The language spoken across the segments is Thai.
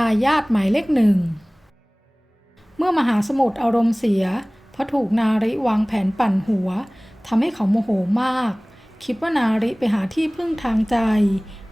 ทายาทหมายเลขหนึ่ง เมื่อมหาสมุทรอารมณ์เสีย เพราะถูกนาริวางแผนปั่นหัวทำให้เขาโมโหมาก คิดว่านาริไปหาที่พึ่งทางใจ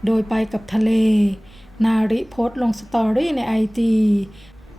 โดยไปกับทะเล นาริโพสต์ลงสตอรี่ในไอจี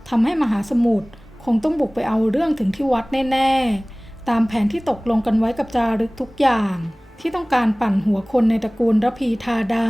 ทำให้มหาสมุทรคงต้องบุกไปเอาเรื่องถึงที่วัดแน่ ๆ ตามแผนที่ตกลงกันไว้กับจารึกทุกอย่าง ที่ต้องการปั่นหัวคนในตระกูลระพีธาดา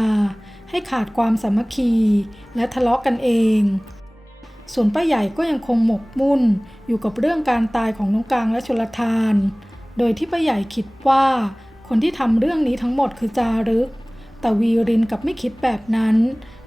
ให้ขาดความสามัคคี และทะเลาะกันเอง ส่วนป้าใหญ่ก็ยังคงหมกมุ่นอยู่กับเรื่องการตายของน้องกลางและชลทาน โดยที่ป้าใหญ่คิดว่าคนที่ทำเรื่องนี้ทั้งหมดคือจารึก แต่วีรินกับไม่คิดแบบนั้น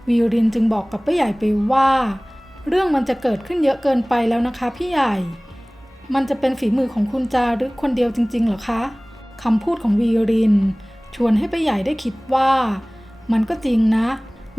วีรินจึงบอกกับป้าใหญ่ไปว่า เรื่องมันจะเกิดขึ้นเยอะเกินไปแล้วนะคะพี่ใหญ่ มันจะเป็นฝีมือของคุณจารึกคนเดียวจริงๆเหรอคะคำพูดของวีริน ชวนให้ป้าใหญ่ได้คิดว่า มันก็จริงนะ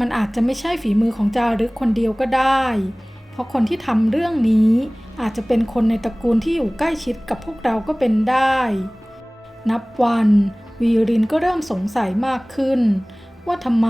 มันอาจจะไม่ใช่ฝีมือของจารึกคนเดียวก็ได้ เพราะคนที่ทำเรื่องนี้อาจจะเป็นคนในตระกูลที่อยู่ใกล้ชิดกับพวกเราก็เป็นได้ นับวันวีรินก็เริ่มสงสัยมากขึ้น ว่าทำไม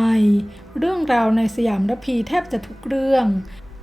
เรื่องราวในสยามระพีแทบจะทุกเรื่อง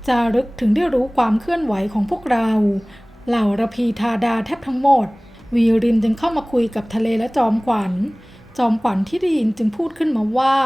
จารึกถึงได้รู้ความเคลื่อนไหวของพวกเรา เหล่าระพีธาดาแทบทั้งหมด วีรินจึงเข้ามาคุยกับทะเลและจอมขวัญ จอมขวัญที่ได้ยินจึงพูดขึ้นมาว่า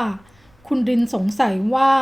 คุณรินสงสัยว่า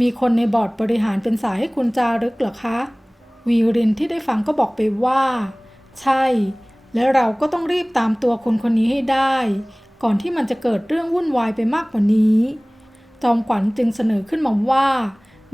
มีคนในบอร์ดบริหารเป็นสายให้คุณจารึกเหรอคะ วีรินที่ได้ฟังก็บอกไปว่า ใช่ และเราก็ต้องรีบตามตัวคนคนนี้ให้ได้ ก่อนที่มันจะเกิดเรื่องวุ่นวายไปมากกว่านี้ จอมขวัญจึงเสนอขึ้นมาว่า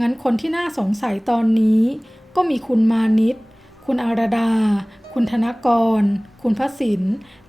งั้นคนที่น่าสงสัยตอนนี้ ก็มีคุณมานิตคุณอารดา คุณธนกร คุณพระสิน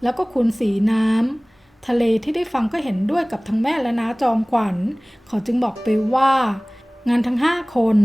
แล้วก็คุณสีน้ำ ทะเลที่ได้ฟังก็เห็นด้วยกับทั้งแม่และน้าจอมขวัญ เขาจึงบอกไปว่า งานทั้งห้าคน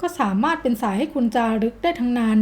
ก็สามารถเป็นสายให้คุณจารึกได้ทั้งนั้น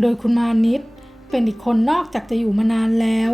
โดยคุณมานิตเป็นอีกคนนอกจากจะอยู่มานานแล้ว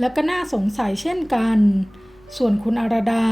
แล้วก็น่าสงสัยเช่นกัน ส่วนคุณอารดา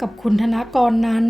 กับคุณธนกรนั้น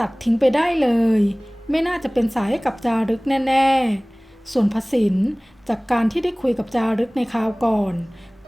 ตัดทิ้งไปได้เลย ไม่น่าจะเป็นสายให้กับจารึกแน่ ๆ ส่วนพสินจากการที่ได้คุยกับจารึกในคราวก่อน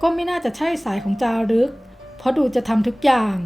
ก็ไม่น่าจะใช่สายของจารึก เพราะดูจะทำทุกอย่าง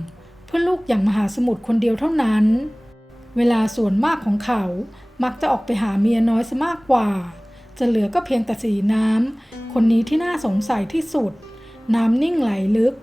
เพื่อลูกอย่างมหาสมุทรคนเดียวเท่านั้น เวลาส่วนมากของเขามักจะออกไปหาเมียน้อยซะมากกว่า จะเหลือก็เพียงแต่สีน้ำคนนี้ที่น่าสงสัยที่สุด น้ำนิ่งไหลลึก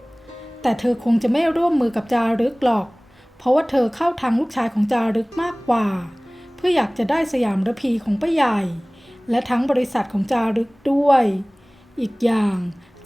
แต่เธอคงจะไม่ร่วมมือกับจารึกหรอก เพราะว่าเธอเข้าทางลูกชายของจารึกมากกว่า เพื่ออยากจะได้สยามระพีของป้าใหญ่ และทั้งบริษัทของจารึกด้วย อีกอย่าง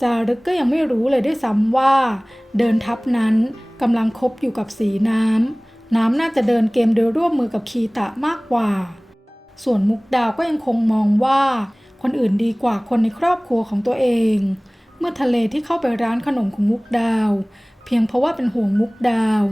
จารึกก็ยังไม่รู้เลยด้วยซ้ำว่า เดินทัพนั้นกำลังคบอยู่กับสีน้ำ น้ำน่าจะเดินเกมโดยร่วมมือกับคีตะมากกว่า ส่วนมุกดาวก็ยังคงมองว่า คนอื่นดีกว่าคนในครอบครัวของตัวเอง เมื่อทะเลที่เข้าไปร้านขนมของมุกดาว เพียงเพราะว่าเป็นห่วงมุกดาว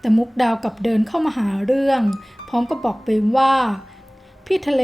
แต่มุกดาวกลับเดินเข้ามาหาเรื่อง พร้อมกับบอกไปว่า พี่ทะเล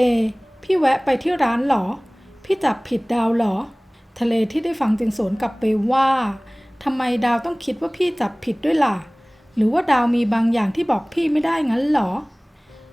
พี่แวะไปที่ร้านหรอ พี่จับผิดดาวหรอ ทะเลที่ได้ฟังจึงสวนกลับไปว่าทำไมดาวต้องคิดว่าพี่จับผิดด้วยล่ะ หรือว่าดาวมีบางอย่างที่บอกพี่ไม่ได้งั้นเหรอ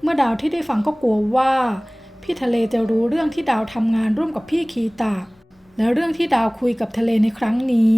เมื่อดาวที่ได้ฟังก็กลัวว่า พี่ทะเลจะรู้เรื่องที่ดาวทำงานร่วมกับพี่คีตะและเรื่องที่ดาวคุยกับทะเลในครั้งนี้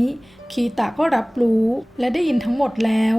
คีตะก็รับรู้และได้ยินทั้งหมดแล้ว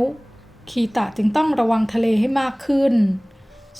คีตะจึงต้องระวังทะเลให้มากขึ้น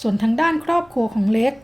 ส่วนทางด้านครอบครัวของเล็ก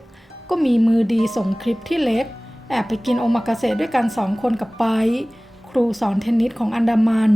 ก็มีมือดีส่งคลิปที่เล็ก แอบไปกินโอมากาเสะด้วยกันสองคนกับไป ครูสอนเทนนิสของอันดามัน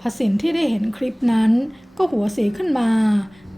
พสินที่ได้เห็นคลิปนั้น ก็หัวเสียขึ้นมา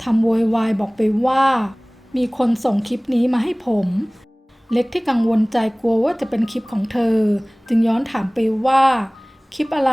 ทำโวยวายบอกไปว่า มีคนส่งคลิปนี้มาให้ผม เล็กที่กังวลใจกลัวว่าจะเป็นคลิปของเธอ จึงย้อนถามไปว่า คลิปอะไร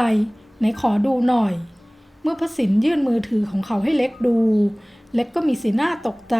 ไหนขอดูหน่อย เมื่อพสินยื่นมือถือของเขาให้เล็กดู เล็กก็มีสีหน้าตกใจ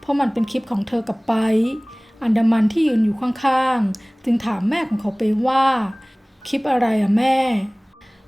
เพราะมันเป็นคลิปของเธอกับไป อันดามันที่ยืนอยู่ข้างๆ จึงถามแม่ของเขาไปว่า คลิปอะไรอะแม่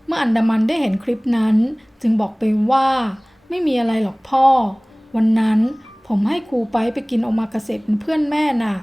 เมื่ออันดามันได้เห็นคลิปนั้น จึงบอกไปว่า ไม่มีอะไรหรอกพ่อ วันนั้นผมให้ครูไปไปกินโอมากาเสะเป็นเพื่อนแม่น่ะ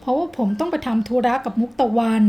เพราะว่าผมต้องไปทำธุระกับมุกตะวัน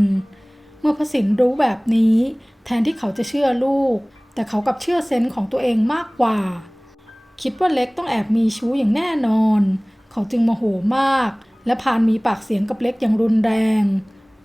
เมื่อพระสินรู้แบบนี้ แทนที่เขาจะเชื่อลูก แต่เขากับเชื่อเซนส์ของตัวเองมากกว่า คิดว่าเล็กต้องแอบมีชู้อย่างแน่นอน เขาจึงโมโหมาก และพานมีปากเสียงกับเล็กอย่างรุนแรง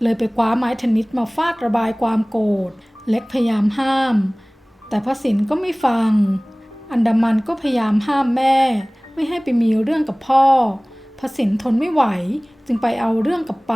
เลยไปคว้าไม้เทนนิสมาฟาดระบายความโกรธ เล็กพยายามห้าม แต่พระสินก็ไม่ฟัง อันดามันก็พยายามห้ามแม่ ไม่ให้ไปมีเรื่องกับพ่อ พระสินทนไม่ไหวจึงไปเอาเรื่องกับไป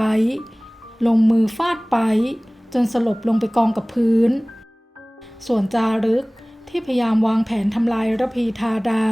ลงมือฟาดไป จนสลบลงไปกองกับพื้น ส่วนจารึกที่พยายามวางแผนทำลายระพีธาดา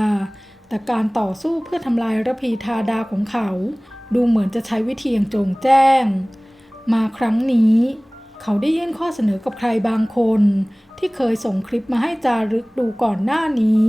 แต่การต่อสู้เพื่อทำลายระพีธาดาของเขา ดูเหมือนจะใช้วิธีอย่างโจงแจ้ง มาครั้งนี้ เขาได้ยื่นข้อเสนอกับใครบางคน ที่เคยส่งคลิปมาให้จารึกดูก่อนหน้านี้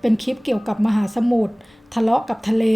เป็นคลิปเกี่ยวกับมหาสมุทรทะเลาะกับทะเล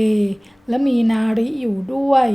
และมีนาริอยู่ด้วย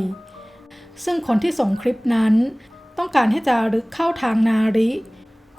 ซึ่งคนที่ส่งคลิปนั้น ต้องการให้จารึกเข้าทางนาริ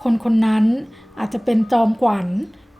คนคนนั้นอาจจะเป็นจอมขวัญ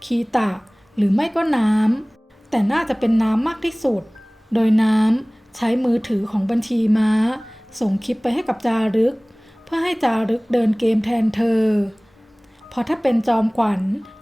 คีตะ หรือไม่ก็น้ำแต่น่าจะเป็นน้ำมากที่สุด โดยน้ำ ใช้มือถือของบัญชีม้า ส่งคลิปไปให้กับจารึก เพื่อให้จารึกเดินเกมแทนเธอพราะถ้าเป็นจอมขวัญ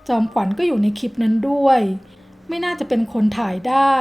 จอมขวัญก็อยู่ในคลิปนั้นด้วย ไม่น่าจะเป็นคนถ่ายได้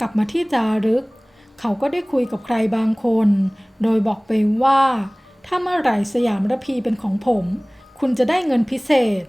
กลับมาที่จารึก เขาก็ได้คุยกับใครบางคน โดยบอกไปว่า ถ้าเมื่อไหร่สยามระพีเป็นของผม คุณจะได้เงินพิเศษ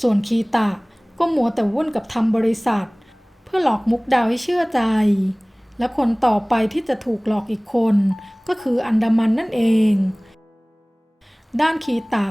ส่วนคีตะก็มัวแต่วุ่นกับทำบริษัท เพื่อหลอกมุกดาวให้เชื่อใจ และคนต่อไปที่จะถูกหลอกอีกคน ก็คืออันดามันนั่นเอง ด้านคีตะ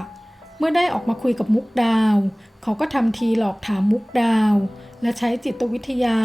เมื่อได้ออกมาคุยกับมุกดาว เขาก็ทำทีหลอกถามมุกดาว และใช้จิตวิทยา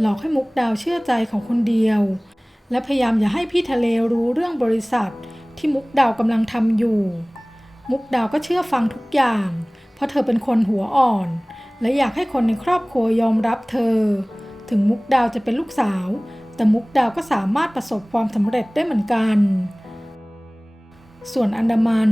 หลอกให้มุกดาวเชื่อใจของคนเดียว และพยายามอย่าให้พี่ทะเลรู้เรื่องบริษัท ที่มุกดาวกำลังทำอยู่ มุกดาวก็เชื่อฟังทุกอย่าง เพราะเธอเป็นคนหัวอ่อน และอยากให้คนในครอบครัวยอมรับเธอ ถึงมุกดาวจะเป็นลูกสาว แต่มุกดาวก็สามารถประสบความสำเร็จได้เหมือนกัน ส่วนอันดามัน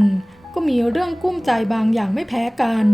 ก็มีเรื่องกุ้มใจบางอย่างไม่แพ้กัน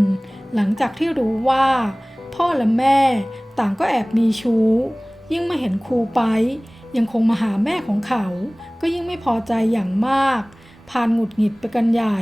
หลังจากที่รู้ว่า พ่อและแม่ต่างก็แอบมีชู้ ยิ่งมาเห็นครูไป ยังคงมาหาแม่ของเขา ก็ยิ่งไม่พอใจอย่างมากพานหงุดหงิดไปกันใหญ่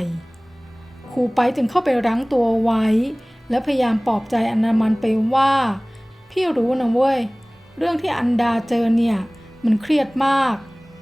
ครูไปจึงเข้าไปรั้งตัวไว้ และพยายามปลอบใจอันดามันไปว่า พี่รู้นะเว้ย เรื่องที่อันดาเจอเนี่ย มันเครียดมาก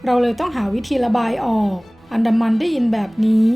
เราเลยต้องหาวิธีระบายออก อันดามันได้ยินแบบนี้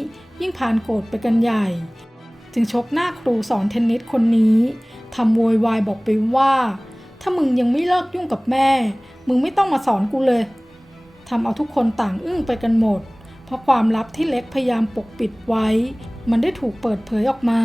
ยิ่งพานโกรธไปกันใหญ่ จึงชกหน้าครูสอนเทนนิสคนนี้ทำโวยวายบอกไปว่า ถ้ามึงยังไม่เลิกยุ่งกับแม่ มึงไม่ต้องมาสอนกูเลยทำเอาทุกคนต่างอึ้งไปกันหมด เพราะความลับที่เล็กพยายามปกปิดไว้ มันได้ถูกเปิดเผยออกมา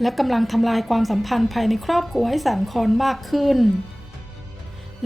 และกำลังทำลายความสัมพันธ์ภายในครอบครัวให้สั่นคลอนมากขึ้น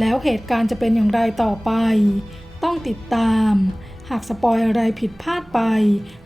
แล้วเหตุการณ์จะเป็นอย่างไรต่อไป ต้องติดตาม หากสปอยอะไรผิดพลาดไป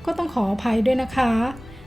ก็ต้องขออภัยด้วยนะคะ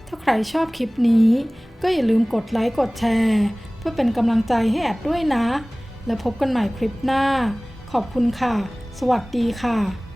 ถ้าใครชอบคลิปนี้ ก็อย่าลืมกดไลค์กดแชร์ เพื่อเป็นกำลังใจให้แอดด้วยนะ แล้วพบกันใหม่คลิปหน้า ขอบคุณค่ะ สวัสดีค่ะ